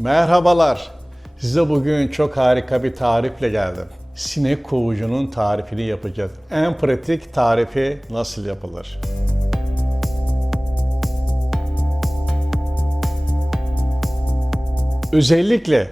Merhabalar. Size bugün çok harika bir tarifle geldim. Sinek kovucunun tarifini yapacağız. En pratik tarifi nasıl yapılır? Özellikle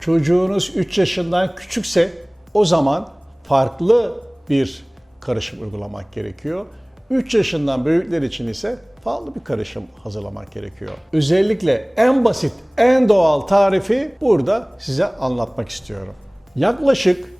çocuğunuz 3 yaşından küçükse o zaman farklı bir karışım uygulamak gerekiyor. 3 yaşından büyükler için ise farklı bir karışım hazırlamak gerekiyor. Özellikle en basit, en doğal tarifi burada size anlatmak istiyorum. Yaklaşık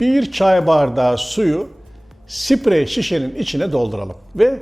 bir çay bardağı suyu sprey şişenin içine dolduralım ve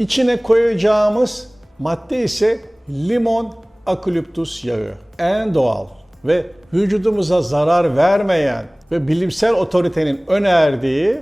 İçine koyacağımız madde ise limon akulüptus yağı. En doğal ve vücudumuza zarar vermeyen ve bilimsel otoritenin önerdiği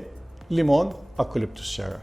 limon akulüptus yağı.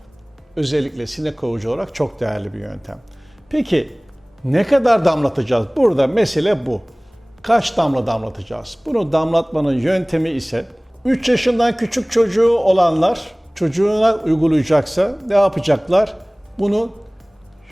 Özellikle sinek kovucu olarak çok değerli bir yöntem. Peki ne kadar damlatacağız? Burada mesele bu. Kaç damla damlatacağız? Bunu damlatmanın yöntemi ise 3 yaşından küçük çocuğu olanlar çocuğuna uygulayacaksa ne yapacaklar? Bunu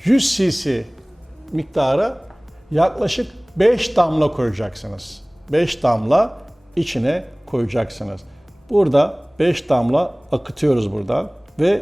100 cc miktara yaklaşık 5 damla koyacaksınız. 5 damla içine koyacaksınız. Burada 5 damla akıtıyoruz buradan ve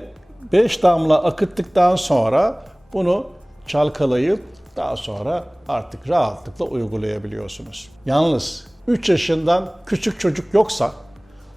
5 damla akıttıktan sonra bunu çalkalayıp daha sonra artık rahatlıkla uygulayabiliyorsunuz. Yalnız 3 yaşından küçük çocuk yoksa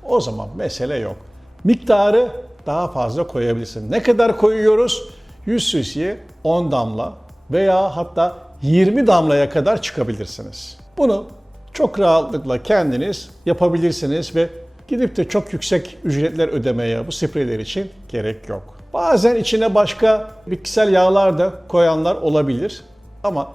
o zaman mesele yok. Miktarı daha fazla koyabilirsin. Ne kadar koyuyoruz? 100 cc'ye 10 damla veya hatta 20 damlaya kadar çıkabilirsiniz. Bunu çok rahatlıkla kendiniz yapabilirsiniz ve gidip de çok yüksek ücretler ödemeye bu spreyler için gerek yok. Bazen içine başka bitkisel yağlar da koyanlar olabilir ama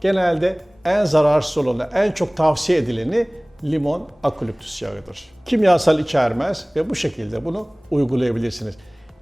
genelde en zararsız olanı, en çok tavsiye edileni limon akulüptüs yağıdır. Kimyasal içermez ve bu şekilde bunu uygulayabilirsiniz.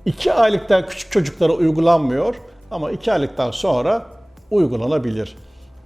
2 aylıktan küçük çocuklara uygulanmıyor ama 2 aylıktan sonra uygulanabilir.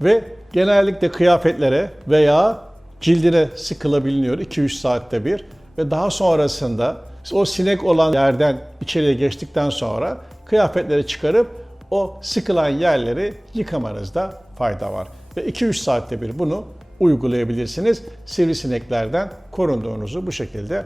Ve genellikle kıyafetlere veya cildine sıkılabiliyor 2-3 saatte bir ve daha sonrasında o sinek olan yerden içeriye geçtikten sonra kıyafetleri çıkarıp o sıkılan yerleri yıkamanızda fayda var. Ve 2-3 saatte bir bunu uygulayabilirsiniz. Sivrisineklerden korunduğunuzu bu şekilde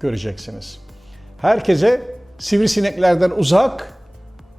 göreceksiniz. Herkese sivrisineklerden uzak,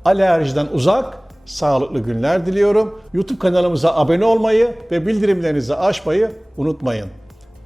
alerjiden uzak, sağlıklı günler diliyorum. YouTube kanalımıza abone olmayı ve bildirimlerinizi açmayı unutmayın.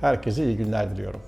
Herkese iyi günler diliyorum.